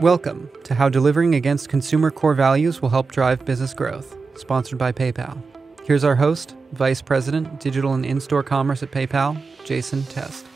Welcome to How Delivering Against Consumer Core Values Will Help Drive Business Growth, sponsored by PayPal. Here's our host, Vice President, Digital and In Store Commerce at PayPal, Jason Test.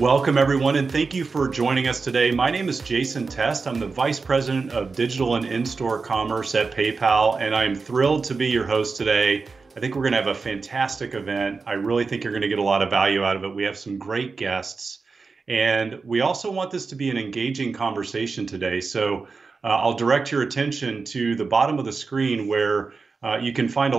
Welcome, everyone, and thank you for joining us today. My name is Jason Test. I'm the Vice President of Digital and In Store Commerce at PayPal, and I'm thrilled to be your host today. I think we're going to have a fantastic event. I really think you're going to get a lot of value out of it. We have some great guests, and we also want this to be an engaging conversation today. So uh, I'll direct your attention to the bottom of the screen where uh, you can find a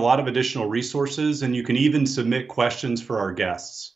lot of additional resources and you can even submit questions for our guests.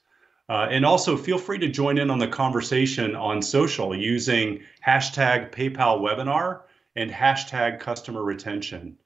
Uh, and also feel free to join in on the conversation on social using hashtag PayPal webinar and hashtag customer retention.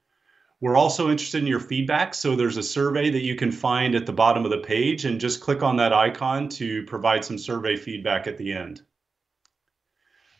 We're also interested in your feedback. So there's a survey that you can find at the bottom of the page and just click on that icon to provide some survey feedback at the end.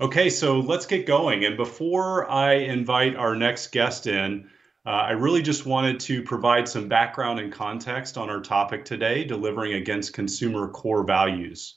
Okay, so let's get going. And before I invite our next guest in, uh, I really just wanted to provide some background and context on our topic today, delivering against consumer core values.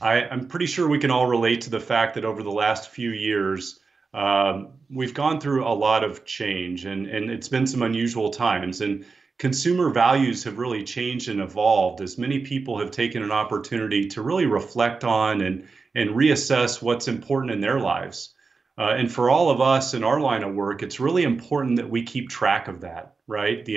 I, am pretty sure we can all relate to the fact that over the last few years, um, we've gone through a lot of change and, and it's been some unusual times. And consumer values have really changed and evolved as many people have taken an opportunity to really reflect on and, and reassess what's important in their lives. Uh, and for all of us in our line of work, it's really important that we keep track of that, right? The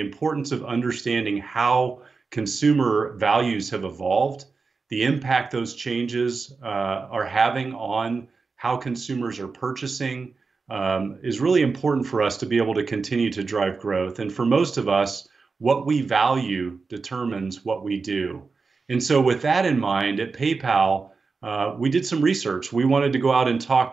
importance of understanding how consumer values have evolved, the impact those changes uh, are having on how consumers are purchasing um, is really important for us to be able to continue to drive growth. And for most of us, what we value determines what we do. And so, with that in mind, at PayPal, uh, we did some research. We wanted to go out and talk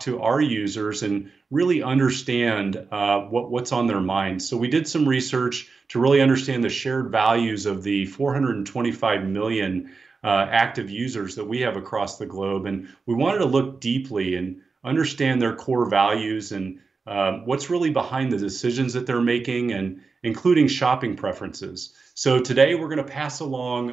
to our users and really understand uh, what, what's on their minds. So we did some research to really understand the shared values of the 425 million uh, active users that we have across the globe. And we wanted to look deeply and understand their core values and um, what's really behind the decisions that they're making and including shopping preferences. So today we're going to pass along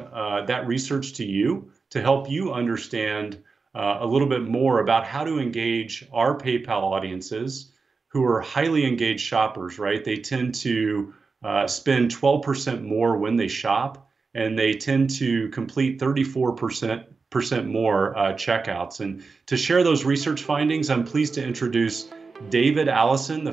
uh, that research to you to help you understand uh, a little bit more about how to engage our PayPal audiences who are highly engaged shoppers, right? They tend to uh, spend 12% more when they shop, and they tend to complete 34% percent more uh, checkouts. And to share those research findings, I'm pleased to introduce David Allison, the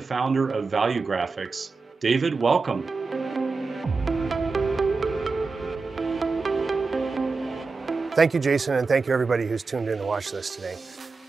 founder of Valuegraphics. David, welcome. Thank you, Jason, and thank you everybody who's tuned in to watch this today.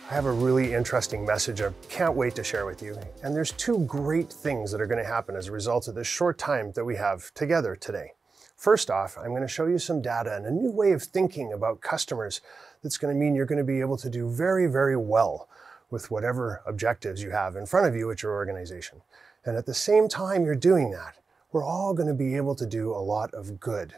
I have a really interesting message I can't wait to share with you. And there's two great things that are going to happen as a result of this short time that we have together today. First off, I'm going to show you some data and a new way of thinking about customers that's going to mean you're going to be able to do very, very well with whatever objectives you have in front of you at your organization. And at the same time you're doing that, we're all going to be able to do a lot of good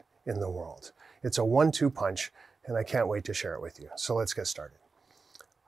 in the world. It's a one-two punch and I can't wait to share it with you. So let's get started.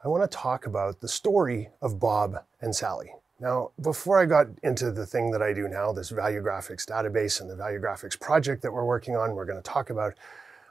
I want to talk about the story of Bob and Sally. Now, before I got into the thing that I do now, this value graphics database and the value graphics project that we're working on, we're going to talk about,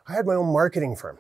I had my own marketing firm.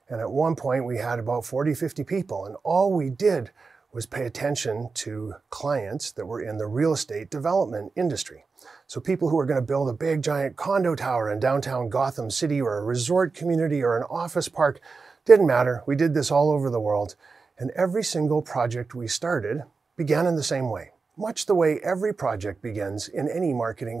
And at one point we had about 40, 50 people and all we did was pay attention to clients that were in the real estate development industry. So people who are going to build a big giant condo tower in downtown Gotham City or a resort community or an office park, didn't matter. We did this all over the world. And every single project we started began in the same way, much the way every project begins in any marketing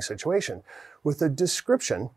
situation, with a description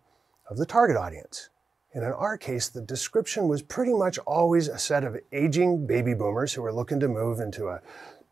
of the target audience. And in our case, the description was pretty much always a set of aging baby boomers who were looking to move into a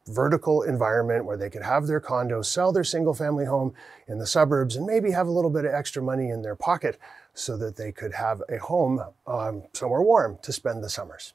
vertical environment where they could have their condo, sell their single family home in the suburbs, and maybe have a little bit of extra money in their pocket so that they could have a home um, somewhere warm to spend the summers.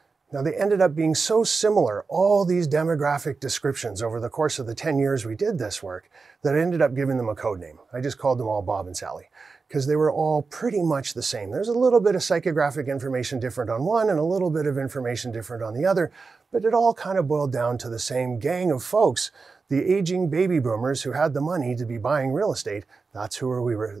Now, they ended up being so similar, all these demographic descriptions over the course of the 10 years we did this work, that I ended up giving them a code name. I just called them all Bob and Sally because they were all pretty much the same. There's a little bit of psychographic information different on one and a little bit of information different on the other, but it all kind of boiled down to the same gang of folks, the aging baby boomers who had the money to be buying real estate. That's who we were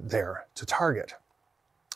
there to target.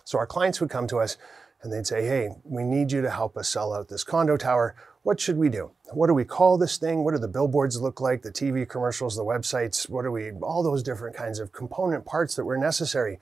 So our clients would come to us and they'd say, hey, we need you to help us sell out this condo tower. what should we do? What do we call this thing? What do the billboards look like? The TV commercials, the websites, what do we, all those different kinds of component parts that were necessary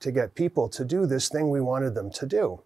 to get people to do this thing we wanted them to do.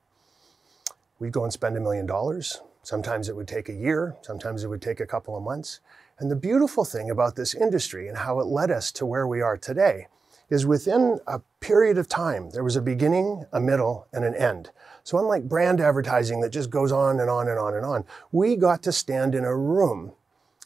We'd go and spend a million dollars. Sometimes it would take a year, sometimes it would take a couple of months. And the beautiful thing about this industry and how it led us to where we are today is within a period of time, there was a beginning, a middle, and an end. So unlike brand advertising that just goes on and on and on and on, we got to stand in a room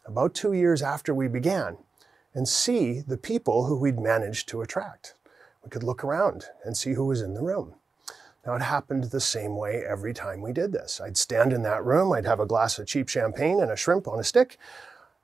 about two years after we began and see the people who we'd managed to attract. We could look around and see who was in the room. Now, it happened the same way every time we did this. I'd stand in that room, I'd have a glass of cheap champagne and a shrimp on a stick,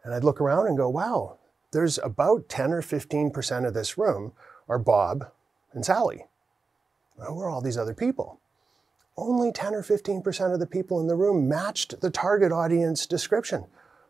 and I'd look around and go, wow, there's about 10 or 15% of this room are Bob and Sally. Who are all these other people? Only 10 or 15% of the people in the room matched the target audience description.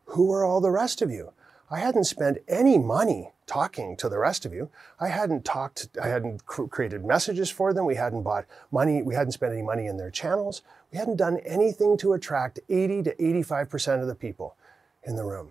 Who are all the rest of you? I hadn't spent any money talking to the rest of you. I hadn't talked, I hadn't cr created messages for them. We hadn't bought money, we hadn't spent any money in their channels. We hadn't done anything to attract 80 to 85% of the people in the room.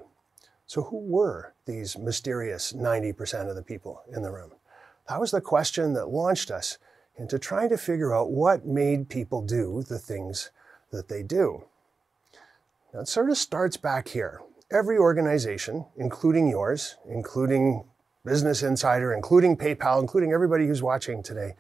So who were these mysterious 90% of the people in the room? That was the question that launched us into trying to figure out what made people do the things that they do. Now, it sort of starts back here. Every organization, including yours, including Business Insider, including PayPal, including everybody who's watching today,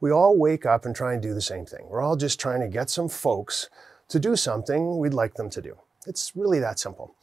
we all wake up and try and do the same thing. We're all just trying to get some folks to do something we'd like them to do. It's really that simple.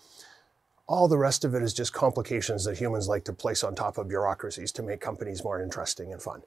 All the rest of it is just complications that humans like to place on top of bureaucracies to make companies more interesting and fun.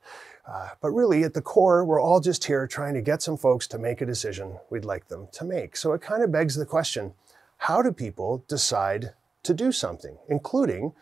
Uh, but really, at the core, we're all just here trying to get some folks to make a decision we'd like them to make. So it kind of begs the question, how do people decide to do something, including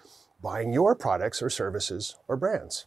buying your products or services or brands?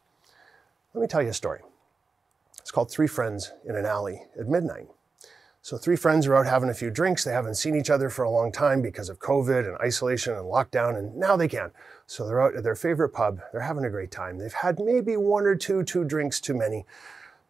Let me tell you a story. It's called Three Friends in an Alley at Midnight. So three friends are out having a few drinks. They haven't seen each other for a long time because of COVID and isolation and lockdown, and now they can. So they're out at their favorite pub. They're having a great time. They've had maybe one or two, two drinks too many.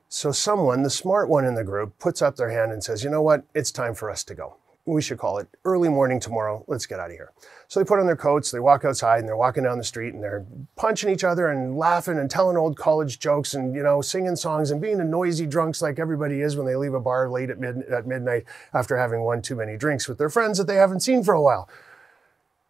So someone, the smart one in the group, puts up their hand and says, you know what? It's time for us to go we should call it early morning tomorrow. Let's get out of here. So they put on their coats, they walk outside and they're walking down the street and they're punching each other and laughing and telling old college jokes and, you know, singing songs and being a noisy drunks like everybody is when they leave a bar late at, mid- at midnight after having one too many drinks with their friends that they haven't seen for a while.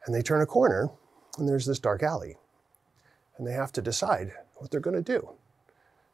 And they turn a corner and there's this dark alley and they have to decide what they're going to do.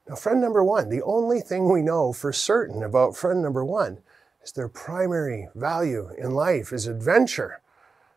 Now, friend number one, the only thing we know for certain about friend number one is their primary value in life is adventure.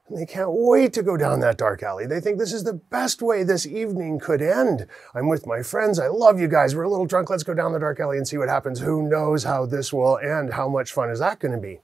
And they can't wait to go down that dark alley. They think this is the best way this evening could end. I'm with my friends. I love you guys. We're a little drunk. Let's go down the dark alley and see what happens. Who knows how this will end? How much fun is that going to be?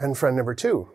And friend number two,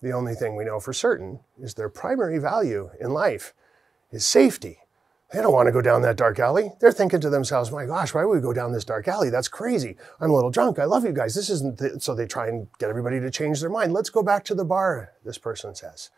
the only thing we know for certain is their primary value in life is safety. They don't want to go down that dark alley. They're thinking to themselves, my gosh, why would we go down this dark alley? That's crazy. I'm a little drunk. I love you guys. This isn't, the... so they try and get everybody to change their mind. Let's go back to the bar, this person says.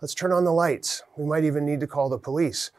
Let's turn on the lights. We might even need to call the police.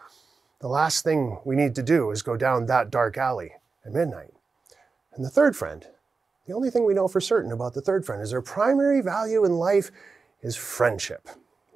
The last thing we need to do is go down that dark alley at midnight. And the third friend, the only thing we know for certain about the third friend is their primary value in life is friendship.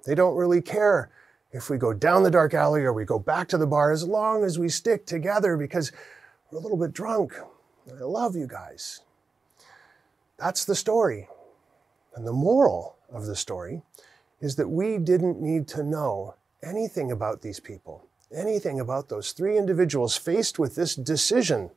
They don't really care if we go down the dark alley or we go back to the bar, as long as we stick together because we're a little bit drunk. I love you guys. That's the story. And the moral of the story is that we didn't need to know anything about these people, anything about those three individuals faced with this decision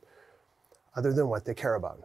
other than what they care about,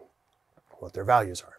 what their values are.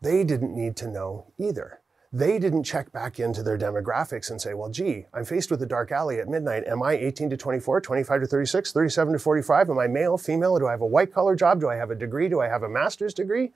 They didn't need to know either. They didn't check back into their demographics and say, well, gee, I'm faced with a dark alley at midnight. Am I 18 to 24, 25 to 36, 37 to 45? Am I male, female? Do I have a white collar job? Do I have a degree? Do I have a master's degree?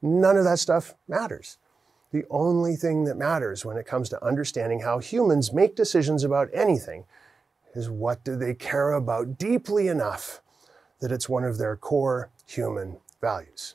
None of that stuff matters. The only thing that matters when it comes to understanding how humans make decisions about anything is what do they care about deeply enough that it's one of their core human values.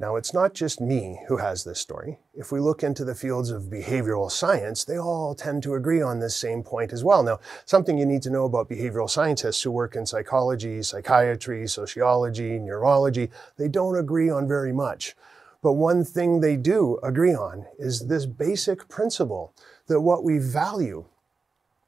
Now, it's not just me who has this story. If we look into the fields of behavioral science, they all tend to agree on this same point as well. Now, something you need to know about behavioral scientists who work in psychology, psychiatry, sociology, neurology, they don't agree on very much. But one thing they do agree on is this basic principle that what we value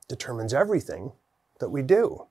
determines everything that we do,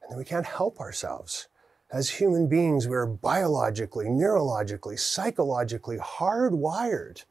and that we can't help ourselves. As human beings, we're biologically, neurologically, psychologically hardwired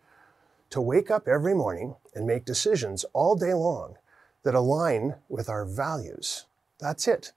to wake up every morning and make decisions all day long that align with our values. That's it.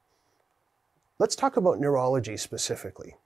Let's talk about neurology specifically.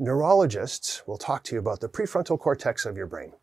Neurologists will talk to you about the prefrontal cortex of your brain.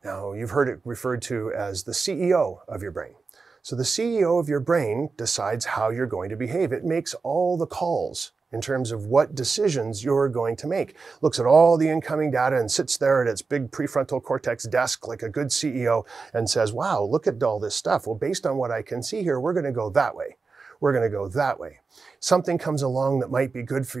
Now, you've heard it referred to as the CEO of your brain. So the CEO of your brain decides how you're going to behave. It makes all the calls in terms of what decisions you're going to make. Looks at all the incoming data and sits there at its big prefrontal cortex desk like a good CEO and says, wow, look at all this stuff. Well, based on what I can see here, we're going to go that way we're going to go that way. Something comes along that might be good for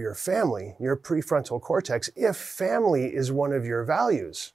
your family, your prefrontal cortex, if family is one of your values.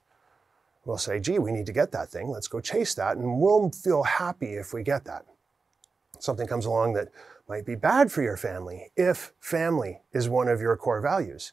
We'll say, gee, we need to get that thing. Let's go chase that. And we'll feel happy if we get that. Something comes along that might be bad for your family if family is one of your core values.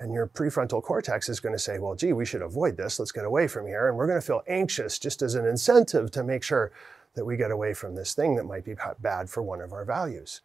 And your prefrontal cortex is going to say, well, gee, we should avoid this. Let's get away from here. And we're going to feel anxious just as an incentive to make sure that we get away from this thing that might be bad for one of our values.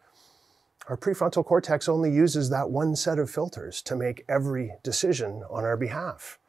Our prefrontal cortex only uses that one set of filters to make every decision on our behalf.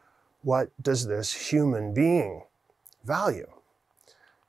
What does this human being value?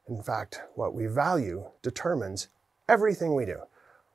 In fact, what we value determines everything we do.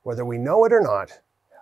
Whether we know it or not,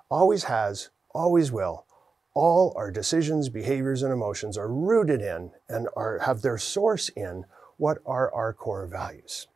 always has, always will. All our decisions, behaviors, and emotions are rooted in and are, have their source in what are our core values.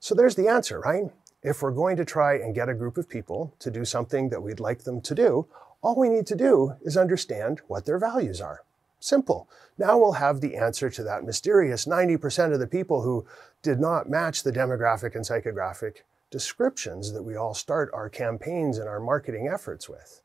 So there's the answer, right? If we're going to try and get a group of people to do something that we'd like them to do, all we need to do is understand what their values are. Simple. Now we'll have the answer to that mysterious 90% of the people who did not match the demographic and psychographic descriptions that we all start our campaigns and our marketing efforts with.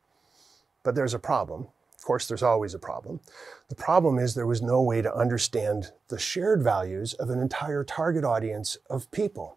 But there's a problem. Of course, there's always a problem. The problem is there was no way to understand the shared values of an entire target audience of people.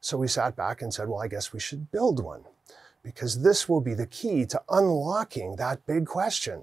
So we sat back and said, well, I guess we should build one because this will be the key to unlocking that big question.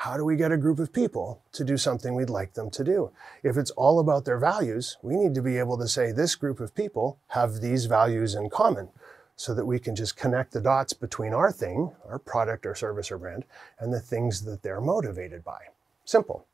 How do we get a group of people to do something we'd like them to do? If it's all about their values, we need to be able to say this group of people have these values in common so that we can just connect the dots between our thing, our product or service or brand, and the things that they're motivated by. Simple.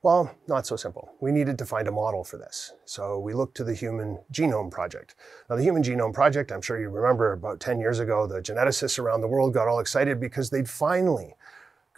Well, not so simple. We needed to find a model for this. So we looked to the Human Genome Project. Now, the Human Genome Project, I'm sure you remember about 10 years ago, the geneticists around the world got all excited because they'd finally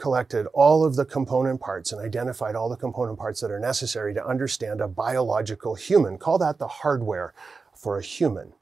collected all of the component parts and identified all the component parts that are necessary to understand a biological human. Call that the hardware for a human.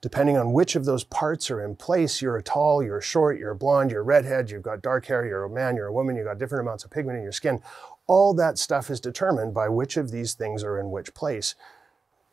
Depending on which of those parts are in place, you're a tall, you're short, you're blonde, you're redhead, you've got dark hair, you're a man, you're a woman, you've got different amounts of pigment in your skin. All that stuff is determined by which of these things are in which place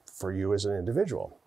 for you as an individual.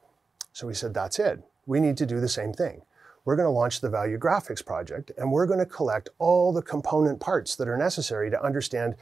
So we said, that's it. We need to do the same thing. We're going to launch the Valuegraphics project, and we're going to collect all the component parts that are necessary to understand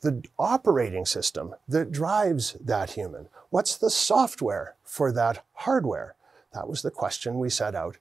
the operating system that drives that human. What's the software for that hardware? That was the question we set out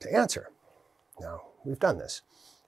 to answer. Now, we've done this.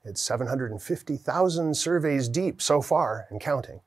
It's 750,000 surveys deep so far and counting,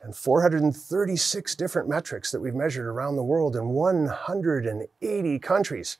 and 436 different metrics that we've measured around the world in 180 countries.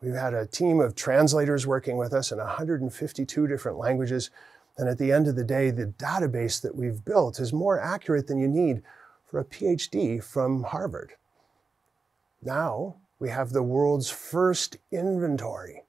We've had a team of translators working with us in 152 different languages. And at the end of the day, the database that we've built is more accurate than you need for a PhD from Harvard. Now we have the world's first inventory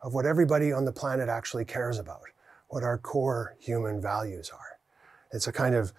of what everybody on the planet actually cares about what our core human values are. It's a kind of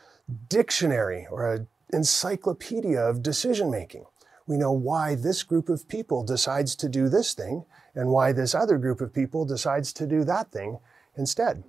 dictionary or an encyclopedia of decision making. We know why this group of people decides to do this thing and why this other group of people decides to do that thing instead.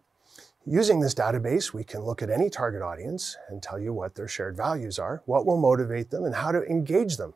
Using this database, we can look at any target audience and tell you what their shared values are, what will motivate them, and how to engage them,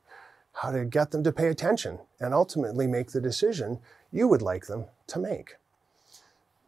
how to get them to pay attention, and ultimately make the decision you would like them to make.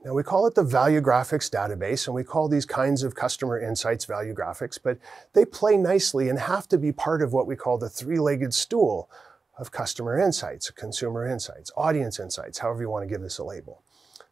Now we call it the value graphics database and we call these kinds of customer insights value graphics, but they play nicely and have to be part of what we call the three-legged stool of customer insights, consumer insights, audience insights, however you want to give this a label.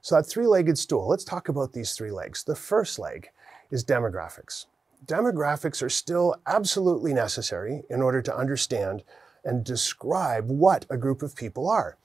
So that three-legged stool, let's talk about these three legs. The first leg is demographics. demographics are still absolutely necessary in order to understand and describe what a group of people are.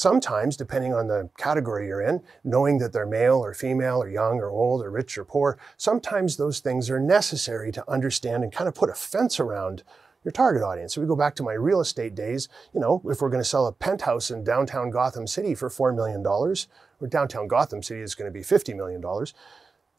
Sometimes, depending on the category you're in, knowing that they're male or female or young or old or rich or poor, sometimes those things are necessary to understand and kind of put a fence around your target audience. So we go back to my real estate days, you know, if we're going to sell a penthouse in downtown Gotham City for $4 million, or downtown Gotham City is going to be $50 million,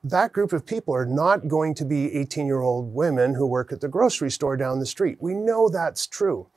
that group of people are not going to be 18 year old women who work at the grocery store down the street. We know that's true,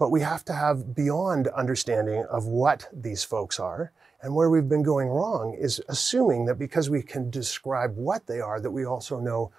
but we have to have beyond understanding of what these folks are. And where we've been going wrong is assuming that because we can describe what they are, that we also know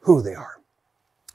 who they are.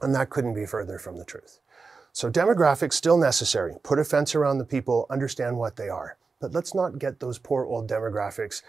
And that couldn't be further from the truth. So demographics still necessary. Put a fence around the people, understand what they are. But let's not get those poor old demographics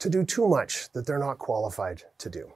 to do too much that they're not qualified to do.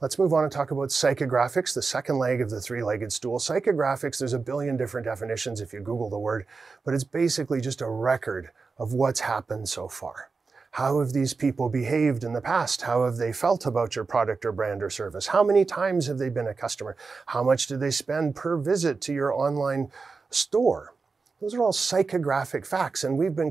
Let's move on and talk about psychographics, the second leg of the three-legged stool. Psychographics, there's a billion different definitions if you Google the word, but it's basically just a record of what's happened so far. How have these people behaved in the past? How have they felt about your product or brand or service? How many times have they been a customer? How much do they spend per visit to your online store? Those are all psychographic facts, and we've been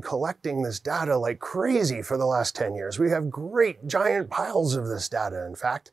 collecting this data like crazy for the last 10 years. We have great giant piles of this data, in fact,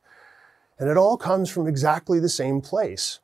and it all comes from exactly the same place,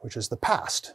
which is the past.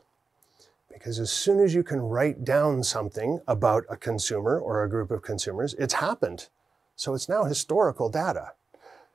Because as soon as you can write down something about a consumer or a group of consumers, it's happened. So it's now historical data.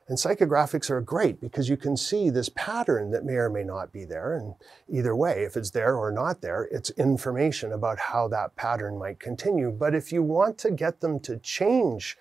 And psychographics are great because you can see this pattern that may or may not be there. And either way, if it's there or not there, it's information about how that pattern might continue. But if you want to get them to change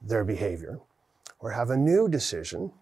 their behavior or have a new decision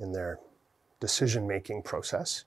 in their decision making process,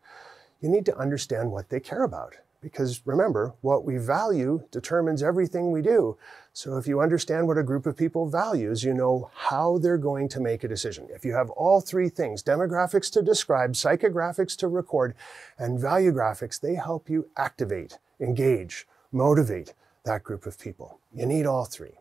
you need to understand what they care about. Because remember, what we value determines everything we do. So if you understand what a group of people values, you know how they're going to make a decision. If you have all three things, demographics to describe, psychographics to record, and value graphics, they help you activate, engage, motivate that group of people. You need all three.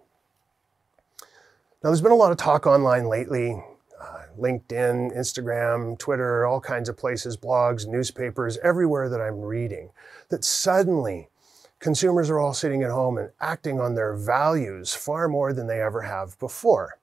Now, there's been a lot of talk online lately uh, LinkedIn, Instagram, Twitter, all kinds of places, blogs, newspapers, everywhere that I'm reading, that suddenly consumers are all sitting at home and acting on their values far more than they ever have before.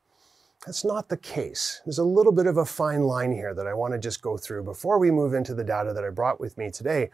That's not the case. There's a little bit of a fine line here that I want to just go through before we move into the data that I brought with me today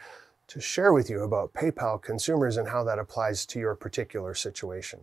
to share with you about PayPal consumers and how that applies to your particular situation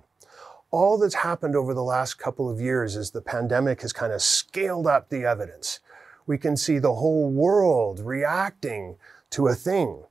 all that's happened over the last couple of years is the pandemic has kind of scaled up the evidence. We can see the whole world reacting to a thing.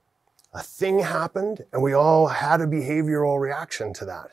A thing happened, and we all had a behavioral reaction to that.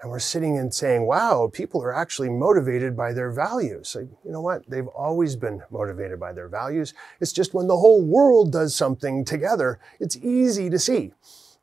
And we're sitting and saying, wow, people are actually motivated by their values. So, you know what? They've always been motivated by their values. It's just when the whole world does something together, it's easy to see.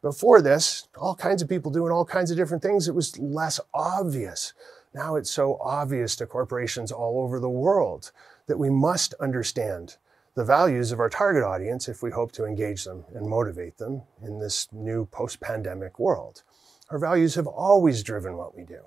Before this, all kinds of people doing all kinds of different things, it was less obvious. Now it's so obvious to corporations all over the world that we must understand the values of our target audience if we hope to engage them and motivate them in this new post pandemic world. Our values have always driven what we do.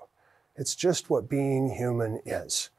It's just what being human is.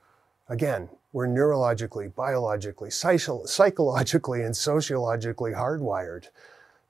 Again, we're neurologically, biologically, psychologically, and sociologically hardwired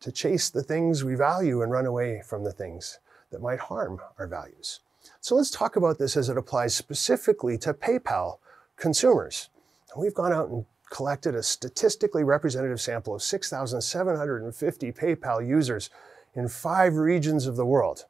to chase the things we value and run away from the things that might harm our values. So let's talk about this as it applies specifically to PayPal consumers. we've gone out and collected a statistically representative sample of 6,750 PayPal users in five regions of the world.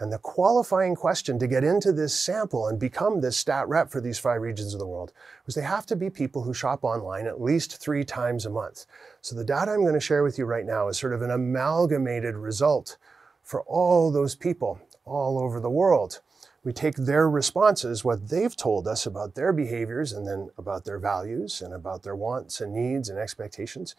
And the qualifying question to get into this sample and become this stat rep for these five regions of the world was they have to be people who shop online at least three times a month. So the data I'm going to share with you right now is sort of an amalgamated result for all those people all over the world. We take their responses, what they've told us about their behaviors and then about their values and about their wants and needs and expectations,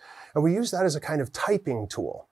and we use that as a kind of typing tool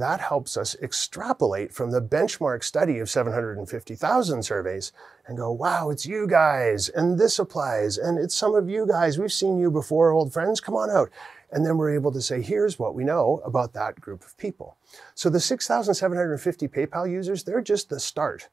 that helps us extrapolate from the benchmark study of 750,000 surveys and go, wow, it's you guys, and this applies, and it's some of you guys. We've seen you before, old friends, come on out. And then we're able to say, here's what we know about that group of people. So the 6,750 PayPal users, they're just the start.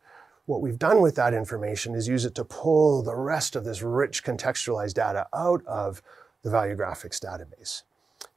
What we've done with that information is use it to pull the rest of this rich contextualized data out of the value graphics database.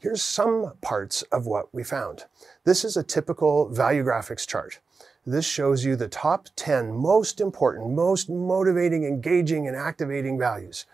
Here's some parts of what we found. This is a typical value graphics chart. This shows you the top 10 most important, most motivating, engaging, and activating values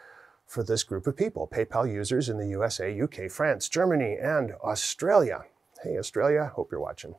for this group of people, PayPal users in the USA, UK, France, Germany, and Australia. Hey, Australia, hope you're watching.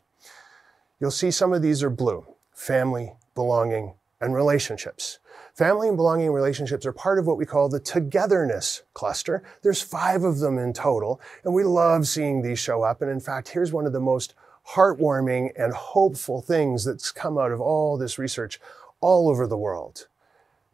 You'll see some of these are blue, family, belonging, and relationships. Family and belonging relationships are part of what we call the togetherness cluster. There's five of them in total, and we love seeing these show up. And in fact, here's one of the most heartwarming and hopeful things that's come out of all this research all over the world.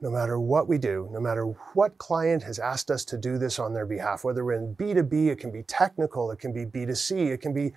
No matter what we do, no matter what client has asked us to do this on their behalf, whether we're in B2B, it can be technical, it can be B2C, it can be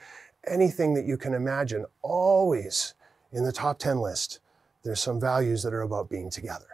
anything that you can imagine, always in the top 10 list, there's some values that are about being together.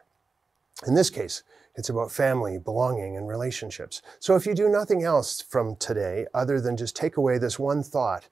In this case, it's about family, belonging, and relationships. So if you do nothing else from today other than just take away this one thought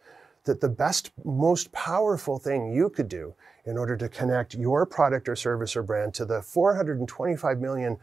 that the best, most powerful thing you could do in order to connect your product or service or brand to the 425 million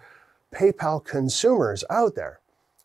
PayPal consumers out there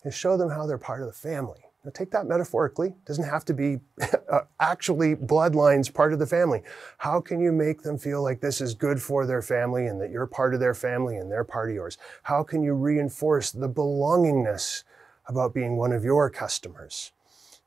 is show them how they're part of the family. Now take that metaphorically, it doesn't have to be uh, actually bloodlines part of the family. How can you make them feel like this is good for their family and that you're part of their family and they're part of yours? How can you reinforce the belongingness about being one of your customers?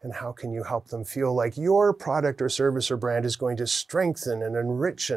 And how can you help them feel like your product or service or brand is going to strengthen and enrich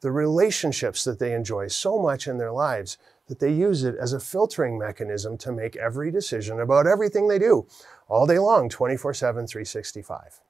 the relationships that they enjoy so much in their lives that they use it as a filtering mechanism to make every decision about everything they do all day long, 24 7, 365.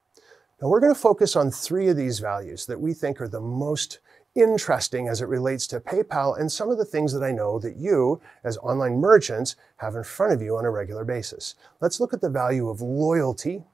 Now, we're going to focus on three of these values that we think are the most interesting as it relates to PayPal and some of the things that I know that you, as online merchants, have in front of you on a regular basis. Let's look at the value of loyalty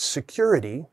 security,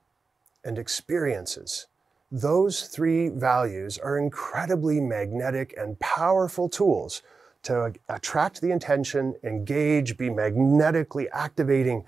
and experiences. Those three values are incredibly magnetic and powerful tools to attract the attention, engage, be magnetically activating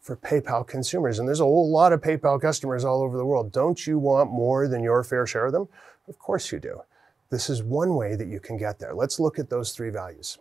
for PayPal consumers. And there's a whole lot of PayPal customers all over the world. Don't you want more than your fair share of them? Of course you do. This is one way that you can get there. Let's look at those three values.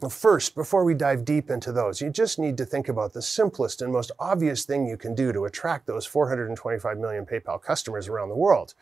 Well, first, before we dive deep into those, you just need to think about the simplest and most obvious thing you can do to attract those 425 million PayPal customers around the world,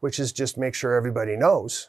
which is just make sure everybody knows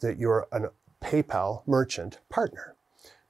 that you're a PayPal merchant partner.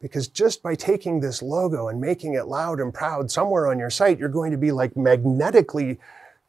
Because just by taking this logo and making it loud and proud somewhere on your site, you're going to be like magnetically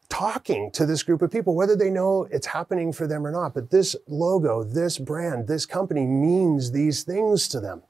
talking to this group of people, whether they know it's happening for them or not. But this logo, this brand, this company means these things to them.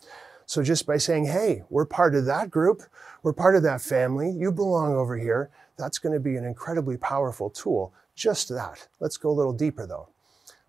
So just by saying, hey, we're part of that group, we're part of that family, you belong over here, that's going to be an incredibly powerful tool. Just that. Let's go a little deeper though.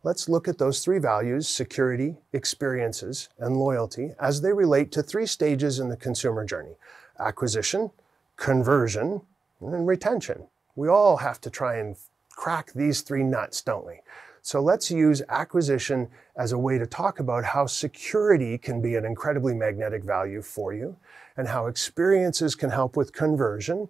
Let's look at those three values, security, experiences, and loyalty, as they relate to three stages in the consumer journey. Acquisition, conversion, and retention. We all have to try and crack these three nuts, don't we? So let's use acquisition as a way to talk about how security can be an incredibly magnetic value for you and how experiences can help with conversion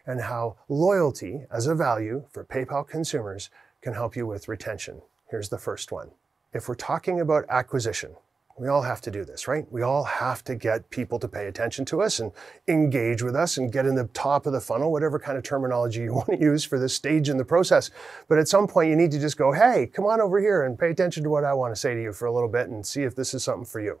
and how loyalty as a value for PayPal consumers can help you with retention. Here's the first one. If we're talking about acquisition, we all have to do this, right? We all have to get people to pay attention to us and engage with us and get in the top of the funnel, whatever kind of terminology you want to use for this stage in the process. But at some point, you need to just go, hey, come on over here and pay attention to what I want to say to you for a little bit and see if this is something for you.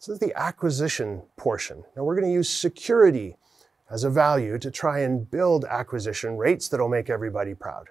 So that's the acquisition portion. Now we're going to use security as a value to try and build acquisition rates that'll make everybody proud.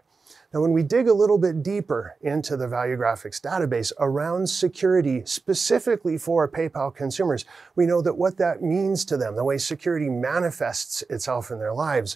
Now, when we dig a little bit deeper into the Valuegraphics database around security, specifically for PayPal consumers, we know that what that means to them, the way security manifests itself in their lives,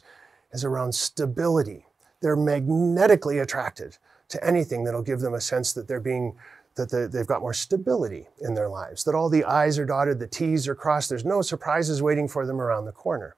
is around stability. They're magnetically attracted to anything that'll give them a sense that they're being that they've got more stability in their lives, that all the I's are dotted, the T's are crossed, there's no surprises waiting for them around the corner.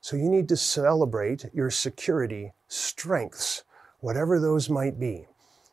So you need to celebrate your security strengths whatever those might be.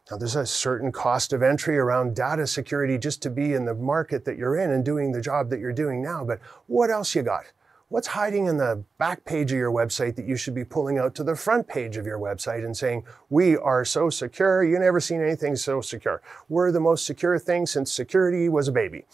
Now, there's a certain cost of entry around data security just to be in the market that you're in and doing the job that you're doing now, but what else you got? What's hiding in the back page of your website that you should be pulling out to the front page of your website and saying, we are so secure, you never seen anything so secure. We're the most secure thing since security was a baby.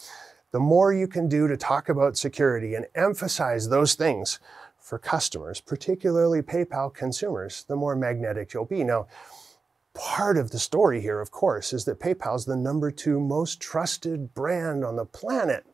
The more you can do to talk about security and emphasize those things for customers, particularly PayPal consumers, the more magnetic you'll be. Now, part of the story here, of course, is that PayPal is the number two most trusted brand on the planet.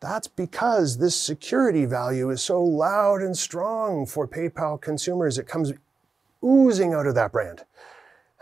That's because this security value is so loud and strong for PayPal consumers. It comes oozing out of that brand.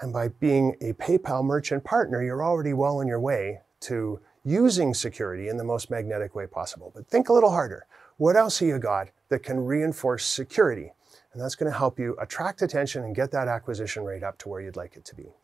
And by being a PayPal merchant partner, you're already well on your way to using security in the most magnetic way possible. But think a little harder. What else have you got that can reinforce security? And that's going to help you attract attention and get that acquisition rate up to where you'd like it to be.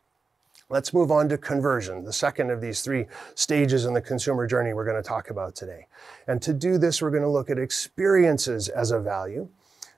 Let's move on to conversion, the second of these three stages in the consumer journey we're going to talk about today. And to do this, we're going to look at experiences as a value.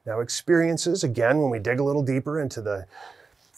Now, experiences, again, when we dig a little deeper into the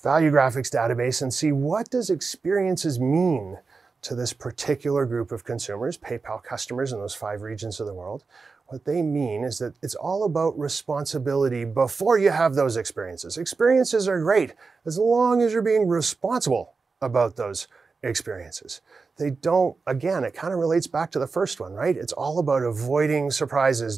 value graphics database and see what does experiences mean to this particular group of consumers, PayPal customers in those five regions of the world, what they mean is that it's all about responsibility before you have those experiences. Experiences are great as long as you're being responsible about those experiences. They don't, again, it kind of relates back to the first one, right? It's all about avoiding surprises.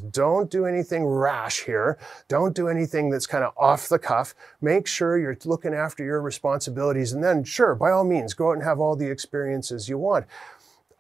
Don't do anything rash here. Don't do anything that's kind of off the cuff. Make sure you're looking after your responsibilities. And then, sure, by all means, go out and have all the experiences you want.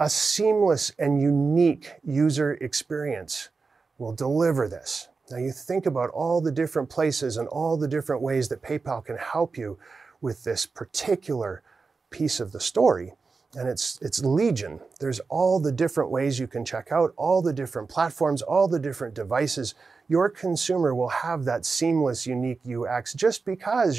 A seamless and unique user experience will deliver this. Now, you think about all the different places and all the different ways that PayPal can help you with this particular piece of the story and it's it's legion. There's all the different ways you can check out all the different platforms all the different devices. Your consumer will have that seamless unique ux just because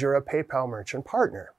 you're a paypal merchant partner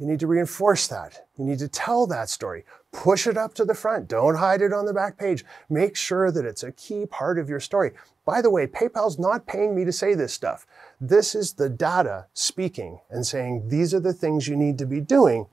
you need to reinforce that. You need to tell that story. Push it up to the front. Don't hide it on the back page. Make sure that it's a key part of your story. By the way paypal's not paying me to say this stuff. This is the data speaking and saying these are the things you need to be doing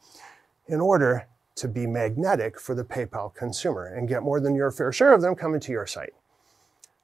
in order to be magnetic for the PayPal consumer and get more than your fair share of them coming to your site.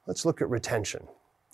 Let's look at retention.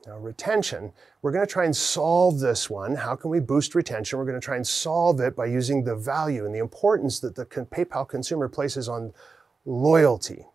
Now, retention, we're going to try and solve this one. How can we boost retention? We're going to try and solve it by using the value and the importance that the PayPal consumer places on loyalty.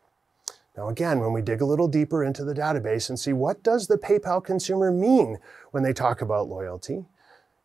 Now again, when we dig a little deeper into the database and see what does the PayPal consumer mean when they talk about loyalty,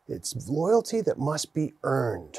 it's loyalty that must be earned.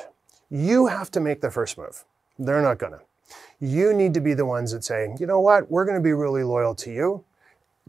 You have to make the first move. They're not gonna. You need to be the ones that say, you know what, we're gonna be really loyal to you.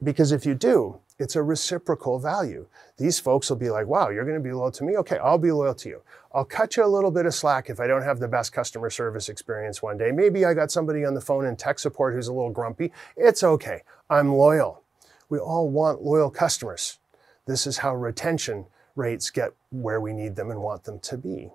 Because if you do, it's a reciprocal value. These folks will be like, wow, you're going to be loyal to me? Okay, I'll be loyal to you. I'll cut you a little bit of slack if I don't have the best customer service experience one day. Maybe I got somebody on the phone in tech support who's a little grumpy. It's okay. I'm loyal. We all want loyal customers. This is how retention rates get where we need them and want them to be.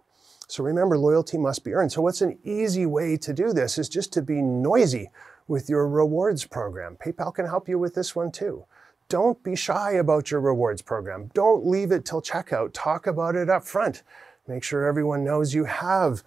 So remember, loyalty must be earned. So what's an easy way to do this is just to be noisy with your rewards program. PayPal can help you with this one too. Don't be shy about your rewards program. Don't leave it till checkout. Talk about it up front. Make sure everyone knows you have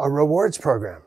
a rewards program,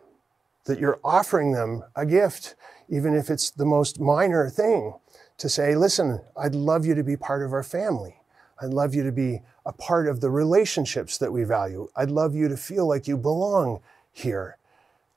that you're offering them a gift, even if it's the most minor thing, to say, listen, I'd love you to be part of our family. I'd love you to be a part of the relationships that we value. I'd love you to feel like you belong here.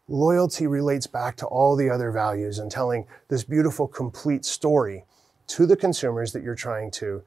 Loyalty relates back to all the other values and telling this beautiful, complete story to the consumers that you're trying to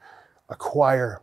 acquire,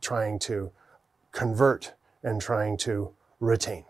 trying to convert, and trying to retain.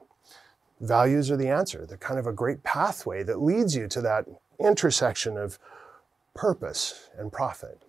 Values are the answer. They're kind of a great pathway that leads you to that intersection of purpose and profit.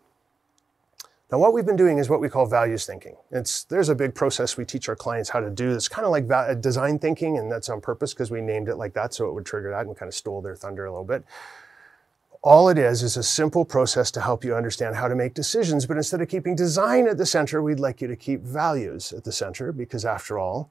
Now, what we've been doing is what we call values thinking. It's, there's a big process we teach our clients how to do. It's kind of like uh, design thinking, and that's on purpose because we named it like that so it would trigger that and kind of stole their thunder a little bit. All it is is a simple process to help you understand how to make decisions, but instead of keeping design at the center, we'd like you to keep values at the center because after all,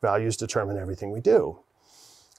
values determine everything we do.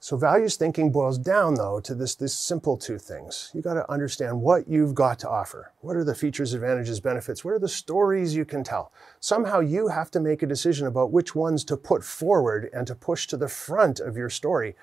So values thinking boils down though to this, this simple two things. You got to understand what you've got to offer. What are the features, advantages, benefits? What are the stories you can tell? Somehow you have to make a decision about which ones to put forward and to push to the front of your story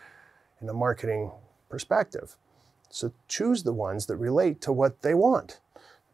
in a marketing perspective. So choose the ones that relate to what they want.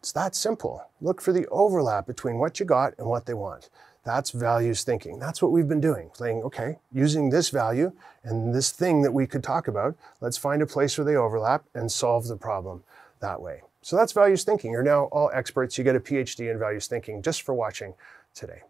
It's that simple. Look for the overlap between what you got and what they want. That's values thinking. That's what we've been doing. Saying, okay, using this value and this thing that we could talk about, let's find a place where they overlap and solve the problem that way. So that's values thinking. You're now all experts. You get a PhD in values thinking just for watching today.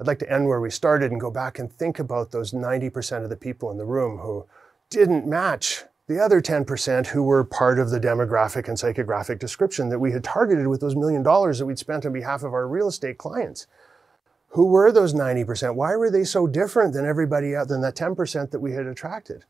I'd like to end where we started and go back and think about those 90% of the people in the room who didn't match the other 10% who were part of the demographic and psychographic description that we had targeted with those million dollars that we'd spent on behalf of our real estate clients. Who were those 90%? Why were they so different than everybody else, than that 10% that we had attracted?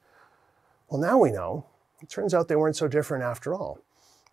Well, now we know. It turns out they weren't so different after all.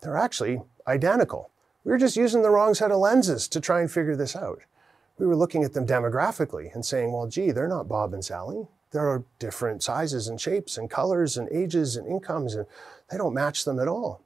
They're actually identical. We were just using the wrong set of lenses to try and figure this out. We were looking at them demographically and saying, well, gee, they're not Bob and Sally. There are different sizes and shapes and colors and ages and incomes, and they don't match them at all.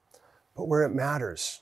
But where it matters,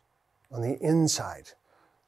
on the inside,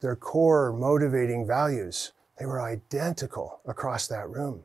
their core motivating values, they were identical across that room.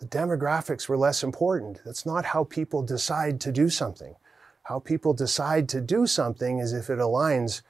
The demographics were less important. That's not how people decide to do something. How people decide to do something is if it aligns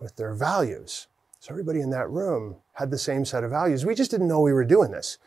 with their values. So everybody in that room had the same set of values. We just didn't know we were doing this.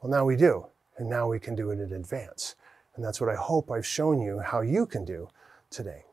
Well, now we do and now we can do it in advance. And that's what I hope I've shown you how you can do today.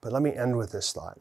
But let me end with this thought.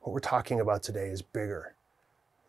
What we're talking about today is bigger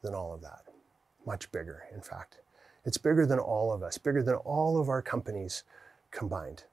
than all of that, much bigger, in fact. It's bigger than all of us, bigger than all of our companies combined.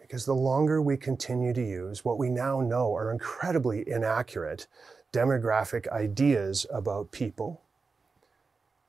Because the longer we continue to use what we now know are incredibly inaccurate demographic ideas about people,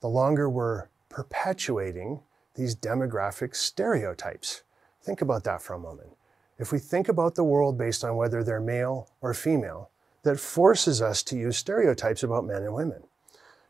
the longer we're perpetuating these demographic stereotypes. Think about that for a moment. If we think about the world based on whether they're male or female, that forces us to use stereotypes about men and women.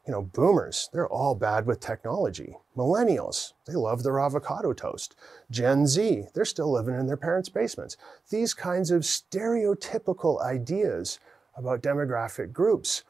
You know, boomers, they're all bad with technology. Millennials, they love their avocado toast. Gen Z, they're still living in their parents' basements. These kinds of stereotypical ideas about demographic groups,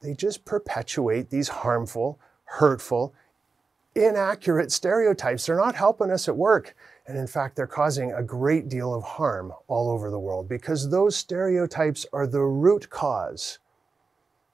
they just perpetuate these harmful, hurtful, inaccurate stereotypes. They're not helping us at work. And in fact, they're causing a great deal of harm all over the world because those stereotypes are the root cause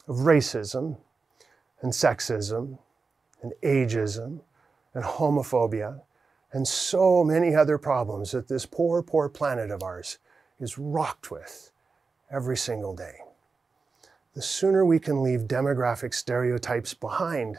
of racism and sexism and ageism and homophobia and so many other problems that this poor, poor planet of ours is rocked with every single day. The sooner we can leave demographic stereotypes behind,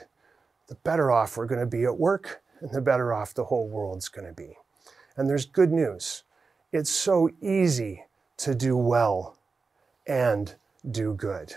the better off we're going to be at work and the better off the whole world's going to be. And there's good news. It's so easy to do well and do good.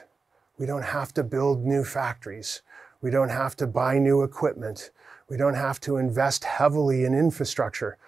We don't have to build new factories. We don't have to buy new equipment. We don't have to invest heavily in infrastructure.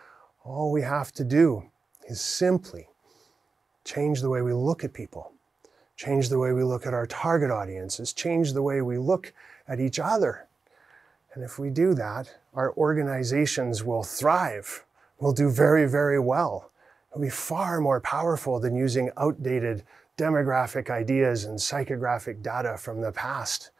All we have to do is simply change the way we look at people, change the way we look at our target audiences, change the way we look at each other and if we do that, our organizations will thrive, will do very, very well. It'll be far more powerful than using outdated demographic ideas and psychographic data from the past.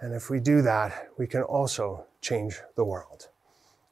And if we do that, we can also change the world.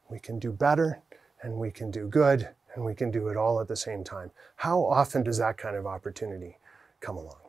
We can do better and we can do good and we can do it all at the same time. How often does that kind of opportunity come along?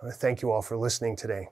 I want to thank you all for listening today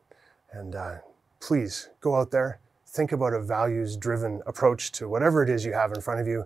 and uh, please go out there, think about a values driven approach to whatever it is you have in front of you,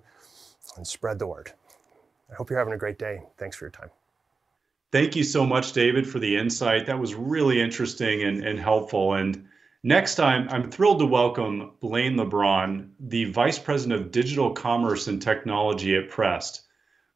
and spread the word. I hope you're having a great day. Thanks for your time. Thank you so much, David, for the insight. That was really interesting and, and helpful. And next time, I'm thrilled to welcome Blaine LeBron, the Vice President of Digital Commerce and Technology at Pressed.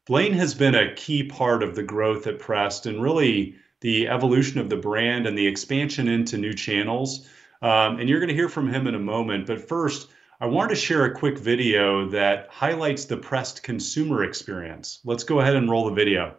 Blaine has been a key part of the growth at Pressed and really the evolution of the brand and the expansion into new channels. Um, and you're going to hear from him in a moment. But first, I wanted to share a quick video that highlights the Pressed consumer experience. Let's go ahead and roll the video.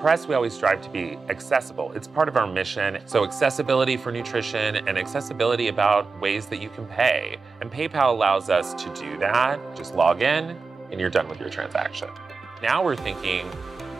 Pressed, we always strive to be accessible. It's part of our mission. So, accessibility for nutrition and accessibility about ways that you can pay. And PayPal allows us to do that. Just log in and you're done with your transaction. Now we're thinking,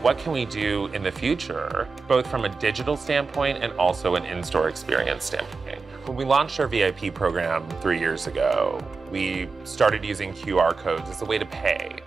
what can we do in the future, both from a digital standpoint and also an in store experience standpoint? When we launched our VIP program three years ago, we started using QR codes as a way to pay.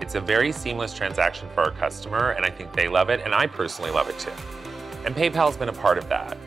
It's a very seamless transaction for our customer, and I think they love it, and I personally love it too. And PayPal's been a part of that.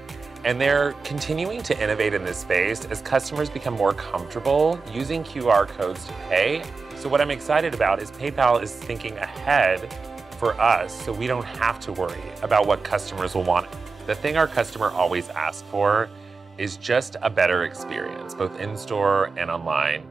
And they're continuing to innovate in this space as customers become more comfortable using QR codes to pay. So, what I'm excited about is PayPal is thinking ahead for us so we don't have to worry about what customers will want. The thing our customer always asks for is just a better experience, both in store and online.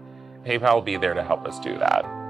PayPal will be there to help us do that.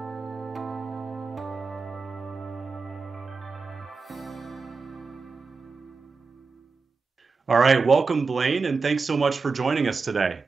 All right, welcome, Blaine, and thanks so much for joining us today.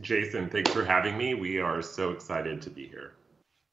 Jason, thanks for having me. We are so excited to be here.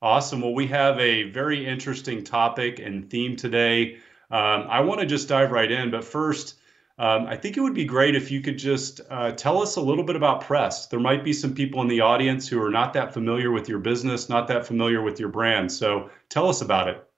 Awesome. Well, we have a very interesting topic and theme today. Um, I want to just dive right in, but first, um, I think it would be great if you could just uh, tell us a little bit about Pressed. There might be some people in the audience who are not that familiar with your business, not that familiar with your brand. So tell us about it.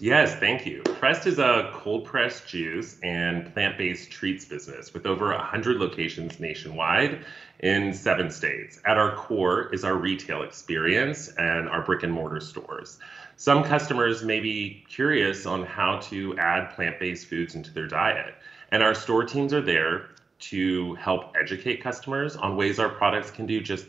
Yes, thank you. Pressed is a cold pressed juice and plant based treats business with over 100 locations nationwide in seven states. At our core is our retail experience and our brick and mortar stores. Some customers may be curious on how to add plant based foods into their diet, and our store teams are there to help educate customers on ways our products can do just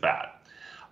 that.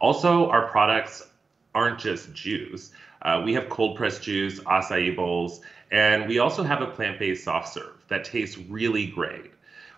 Also, our products aren't just juice. Uh, we have cold pressed juice, acai bowls, and we also have a plant based soft serve that tastes really great.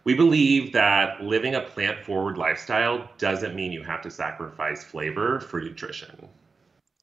We believe that living a plant forward lifestyle doesn't mean you have to sacrifice flavor for nutrition.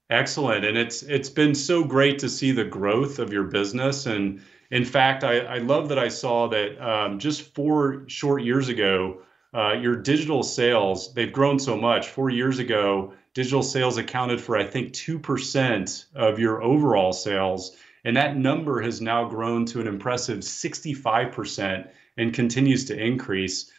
Excellent. And it's it's been so great to see the growth of your business. And in fact, I, I love that I saw that um, just four short years ago, uh, your digital sales, they've grown so much. Four years ago, digital sales accounted for, I think, 2% of your overall sales. And that number has now grown to an impressive 65% and continues to increase.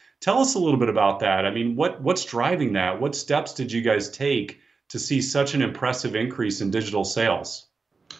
Tell us a little bit about that. I mean, what, what's driving that? What steps did you guys take to see such an impressive increase in digital sales?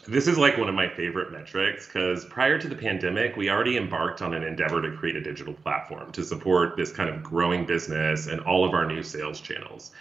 This is like one of my favorite metrics because prior to the pandemic, we already embarked on an endeavor to create a digital platform to support this kind of growing business and all of our new sales channels.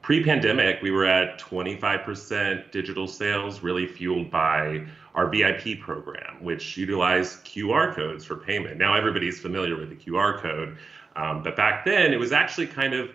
Pre pandemic, we were at 25% digital sales, really fueled by our VIP program, which utilized QR codes for payment. Now everybody's familiar with the QR code, um, but back then it was actually kind of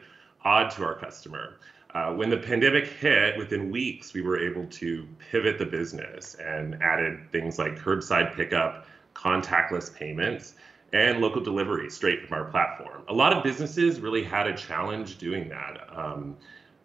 odd to our customer. Uh, when the pandemic hit, within weeks, we were able to pivot the business and added things like curbside pickup, contactless payments, and local delivery straight from our platform. A lot of businesses really had a challenge doing that. Um,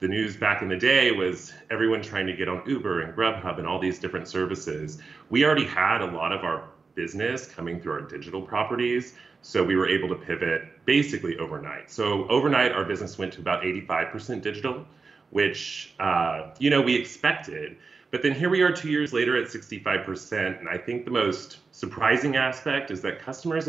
the news back in the day was everyone trying to get on Uber and Grubhub and all these different services. We already had a lot of our business coming through our digital properties. So we were able to pivot basically overnight. So overnight, our business went to about 85% digital which uh, you know we expected. But then here we are two years later at 65%. And I think the most surprising aspect is that customers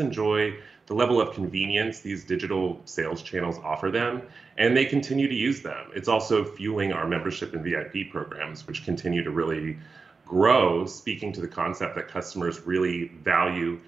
enjoy the level of convenience these digital sales channels offer them, and they continue to use them. It's also fueling our membership and VIP programs, which continue to really grow, speaking to the concept that customers really value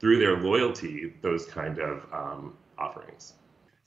through their loyalty those kind of um, offerings.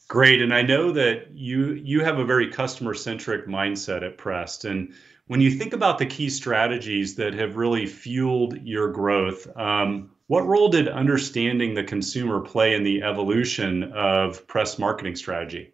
Great, and I know that you you have a very customer centric mindset at Pressed, and when you think about the key strategies that have really fueled your growth, um, what role did understanding the consumer play in the evolution of Pressed marketing strategy?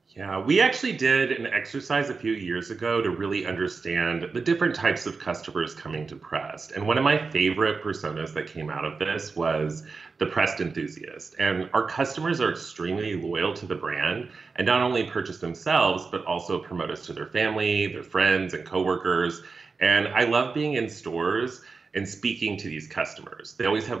Yeah, we actually did an exercise a few years ago to really understand the different types of customers coming to Pressed. And one of my favorite personas that came out of this was the Pressed enthusiast. And our customers are extremely loyal to the brand and not only purchase themselves, but also promote us to their family, their friends, and coworkers. And I love being in stores and speaking to these customers. They always have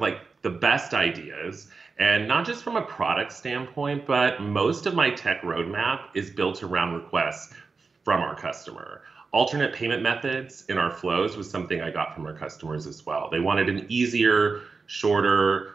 like the best ideas and not just from a product standpoint, but most of my tech roadmap is built around requests from our customer. Alternate payment methods in our flows was something I got from our customers as well. They wanted an easier, shorter,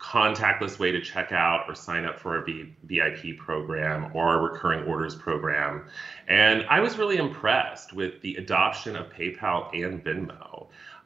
contactless way to check out or sign up for our VIP program or our recurring orders program. And I was really impressed with the adoption of PayPal and Venmo.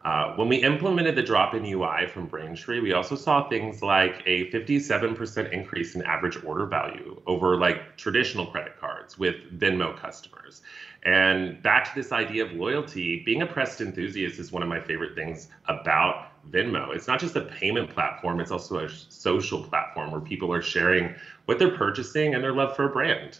Uh, when we implemented the drop-in UI from Braintree, we also saw things like a 57% increase in average order value over like traditional credit cards with Venmo customers. And back to this idea of loyalty, being a Pressed enthusiast is one of my favorite things about Venmo. It's not just a payment platform, it's also a social platform where people are sharing what they're purchasing and their love for a brand.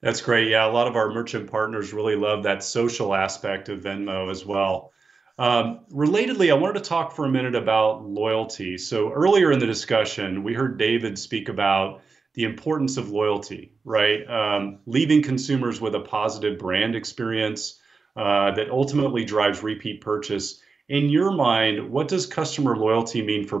That's great. Yeah, a lot of our merchant partners really love that social aspect of Venmo as well. Um, relatedly, I wanted to talk for a minute about loyalty. So earlier in the discussion, we heard David speak about the importance of loyalty, right? Um, leaving consumers with a positive brand experience uh, that ultimately drives repeat purchase. In your mind, what does customer loyalty mean for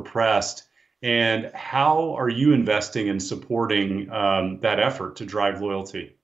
Pressed? And how are you investing and supporting um, that effort to drive loyalty?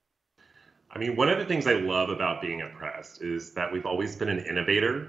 I mean, one of the things I love about being at Pressed is that we've always been an innovator.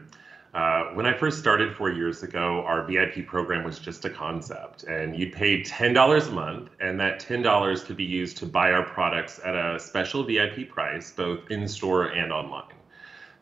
Uh, when I first started four years ago, our VIP program was just a concept, and you'd pay $10 a month, and that $10 could be used to buy our products at a special VIP price, both in store and online.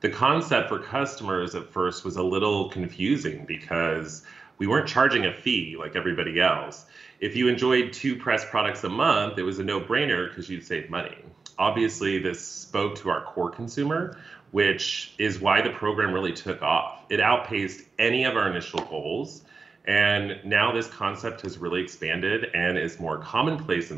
The concept for customers at first was a little confusing because we weren't charging a fee like everybody else. If you enjoyed two press products a month, it was a no brainer because you'd save money. Obviously, this spoke to our core consumer, which is why the program really took off. It outpaced any of our initial goals. And now this concept has really expanded and is more commonplace in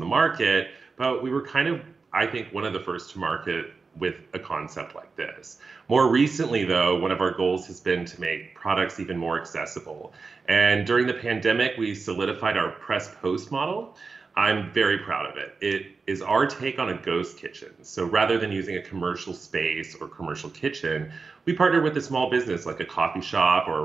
the market. But we were kind of, I think, one of the first to market with a concept like this. More recently, though, one of our goals has been to make products even more accessible. And during the pandemic, we solidified our press Post model. I'm very proud of it. It is our take on a ghost kitchen. So rather than using a commercial space or commercial kitchen, we partner with a small business like a coffee shop or a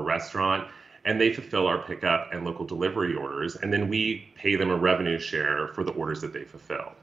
restaurant, and they fulfill our pickup and local delivery orders, and then we pay them a revenue share for the orders that they fulfill.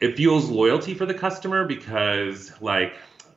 It fuels loyalty for the customer because, like,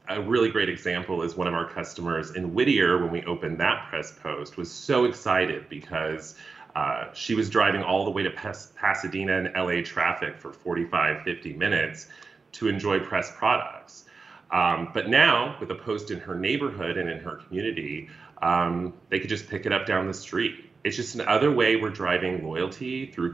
a really great example is one of our customers in Whittier when we opened that press Post was so excited because uh, she was driving all the way to Pas- Pasadena and LA traffic for 45, 50 minutes to enjoy press products. Um, but now, with a post in her neighborhood and in her community, um, they could just pick it up down the street. It's just another way we're driving loyalty through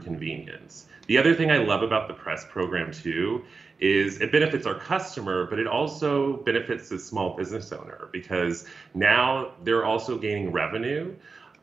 convenience. The other thing I love about the press program, too, is it benefits our customer, but it also benefits the small business owner because now they're also gaining revenue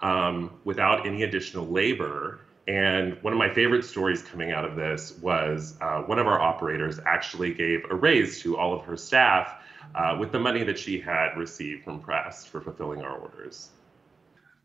um, without any additional labor. And one of my favorite stories coming out of this was uh, one of our operators actually gave a raise to all of her staff uh, with the money that she had received from Pressed for fulfilling our orders.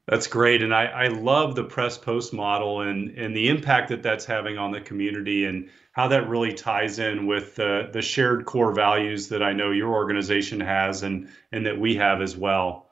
That's great. And I, I love the Pressed Post model and, and the impact that that's having on the community and how that really ties in with the, the shared core values that I know your organization has and, and that we have as well.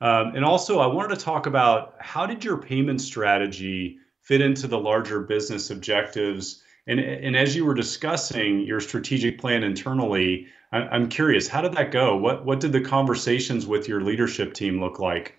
Um, and also, I wanted to talk about how did your payment strategy fit into the larger business objectives? And, and as you were discussing your strategic plan internally, I'm curious, how did that go? What what did the conversations with your leadership team look like?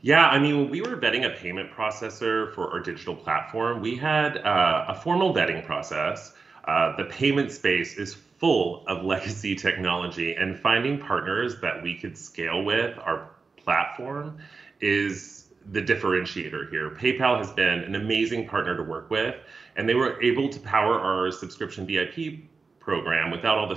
Yeah, I mean, when we were vetting a payment processor for our digital platform, we had uh, a formal vetting process. Uh, the payment space is full of legacy technology, and finding partners that we could scale with are platform is the differentiator here. PayPal has been an amazing partner to work with, and they were able to power our subscription VIP program without all the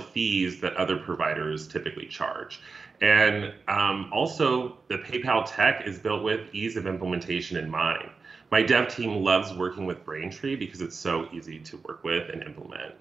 fees that other providers typically charge. And um, also, the PayPal tech is built with ease of implementation in mind. My dev team loves working with Braintree because it's so easy to work with and implement.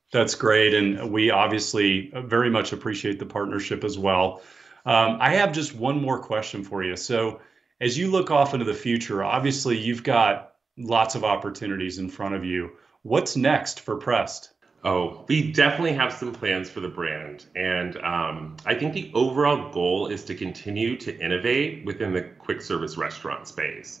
That's great. And we obviously very much appreciate the partnership as well. Um, I have just one more question for you. So, as you look off into the future, obviously you've got lots of opportunities in front of you. What's next for Pressed? Oh, we definitely have some plans for the brand. And um, I think the overall goal is to continue to innovate within the quick service restaurant space.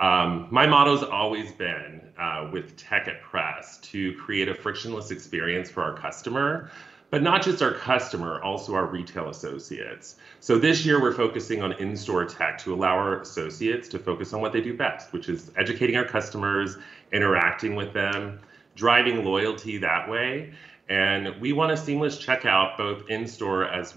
Um, my motto has always been uh, with tech at Pressed to create a frictionless experience for our customer but not just our customer, also our retail associates. So this year we're focusing on in-store tech to allow our associates to focus on what they do best, which is educating our customers, interacting with them, driving loyalty that way. And we want a seamless checkout both in store as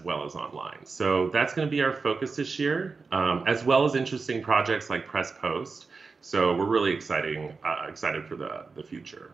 well as online. So that's going to be our focus this year, um, as well as interesting projects like Press Post. So we're really exciting, uh, excited for the, the future.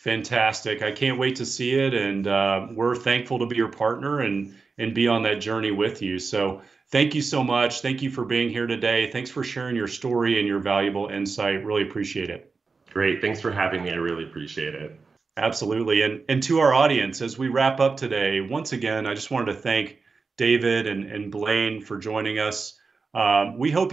Fantastic. I can't wait to see it. And uh, we're thankful to be your partner and, and be on that journey with you. So thank you so much. Thank you for being here today. Thanks for sharing your story and your valuable insight. Really appreciate it. Great. Thanks for having me. I really appreciate it. Absolutely. And, and to our audience, as we wrap up today, once again, I just wanted to thank David and, and Blaine for joining us. Um, we hope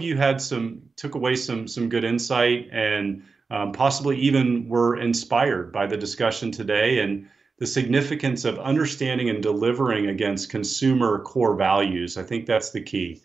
you had some took away some some good insight and um, possibly even were inspired by the discussion today and the significance of understanding and delivering against consumer core values. I think that's the key.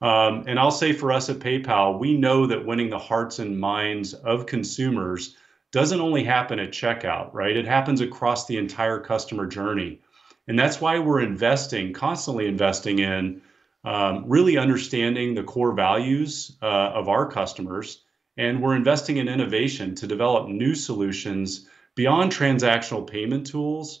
Um, and I'll say for us at PayPal, we know that winning the hearts and minds of consumers doesn't only happen at checkout, right? It happens across the entire customer journey. And that's why we're investing, constantly investing in um, really understanding the core values uh, of our customers. And we're investing in innovation to develop new solutions beyond transactional payment tools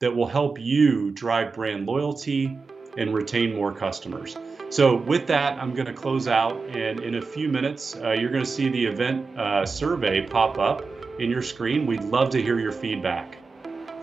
that will help you drive brand loyalty and retain more customers. So, with that, I'm going to close out, and in a few minutes, uh, you're going to see the event uh, survey pop up in your screen. We'd love to hear your feedback.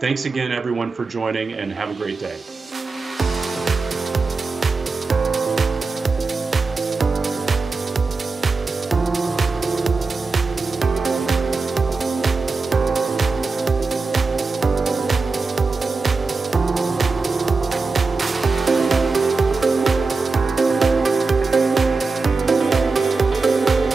Thanks again, everyone, for joining, and have a great day.